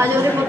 mayores,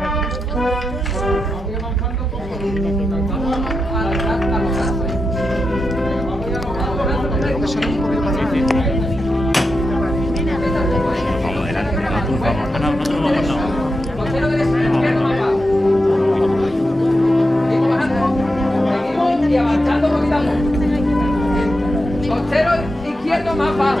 izquierdo más bajo.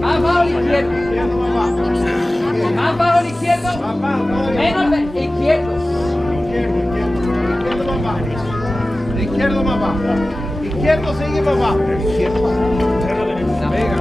Más bajo el izquierdo. Más bajo el izquierdo. Menos de izquierdo. Izquierdo más bajo. Izquierdo sigue más bajo. Venga.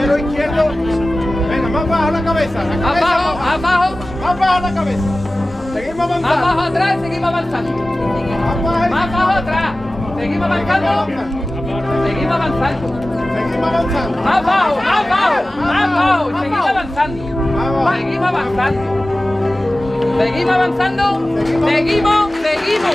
Pero izquierdo. Venga, más bajo la cabeza. La Más cabeza bajo, más bajo. Más bajo la cabeza. Seguimos Más avanzando. bajo atrás seguimos avanzando. Más bajo. Más bajo atrás. Seguimos avanzando. Seguimos avanzando. Seguimos avanzando. Más bajo, más bajo, más bajo. Seguimos avanzando. Seguimos avanzando. Seguimos avanzando. Seguimos, seguimos.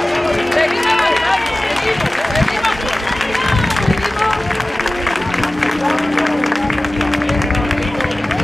Seguimos avanzando. Seguimos, seguimos. Seguimos.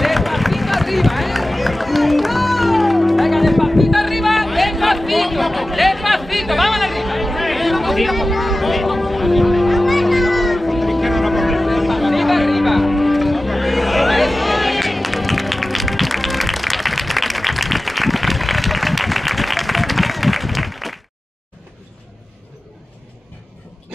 Despacito arriba, ¿eh? Venga, despacito arriba, despacito. Despacito, vamos arriba.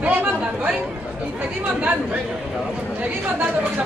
Seguimos andando, ¿eh? Y seguimos andando. Seguimos andando poquito a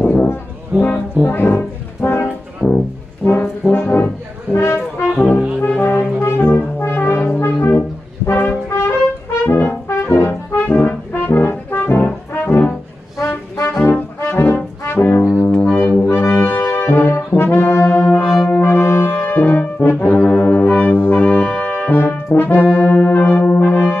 Más,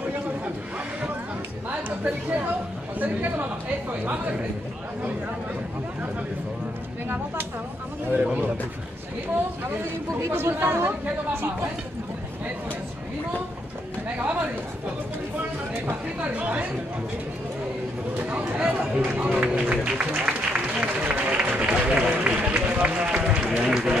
감사합니다.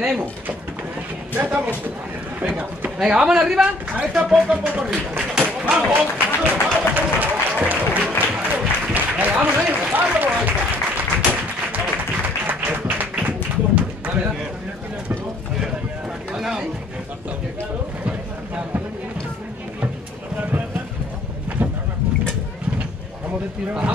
Mantenemos. Ya estamos. Venga, Venga, vamos arriba. a esta poco a poco arriba.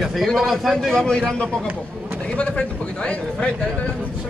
Venga, seguimos avanzando y vamos girando poco a poco. Seguimos de frente un poquito, ¿eh? De frente.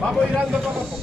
Vamos girando poco a poco.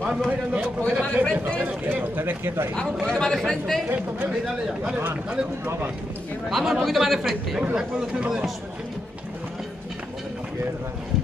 Vamos girando Un poco a poquito poco. más de frente. Vamos un poquito más de frente. Dale, dale. Vamos un poquito más de frente.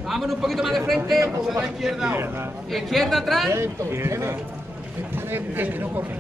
Vamos un poquito más de frente. a la izquierda ahora. Izquierda atrás.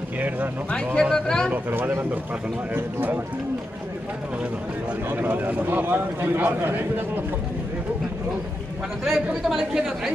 Izquierda, no. Más izquierda atrás. Te lo va llevando el paso, ¿no? Cuando tres, un poquito más a la izquierda otra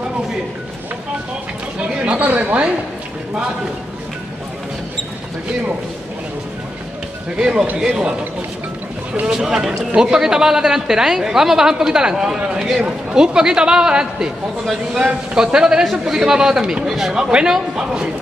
Vamos bien. No corremos, ¿eh? Despacio. Seguimos. Seguimos, seguimos. Un poquito más a la delantera, ¿eh? Vamos a bajar un poquito adelante. Seguimos. Un poquito abajo adelante. Un poco de ayuda. Costero derecho un poquito más abajo también. Bueno, Vamos bien.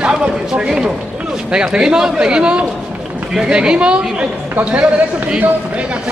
Vamos bien. Seguimos. venga, seguimos, seguimos. Seguimos. Costero derecho poquito.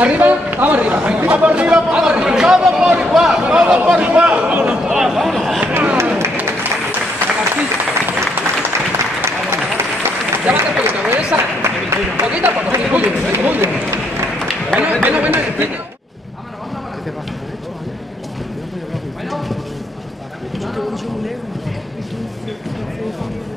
Arriba, vamos arriba. Vamos arriba, vamos arriba. Vamos por igual. Vamos por igual. Llámate un poquito, regresa. Poquito a poco. Muy bien, muy bien. Bueno, bueno, bueno. el sitio. Vámonos, vámonos, vámonos. Bueno.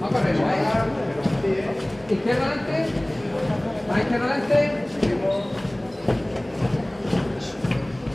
No corremos, ¿eh? Izquierda adelante. A izquierda adelante.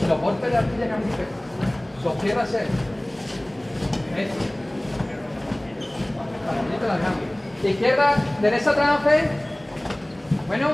Los golpes de artilla que han visto. Sostiérase. Eso. La dejamos. Izquierda, derecha trance. Bueno.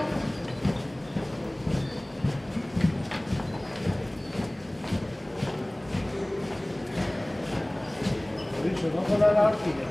Dicho, no con la horquilla.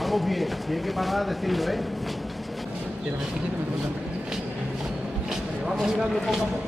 Vamos bien. Tiene que parar decirlo, ¿eh? Vamos girando poco a poco.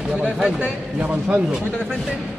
Un poquito de frente. Y avanzando. De frente.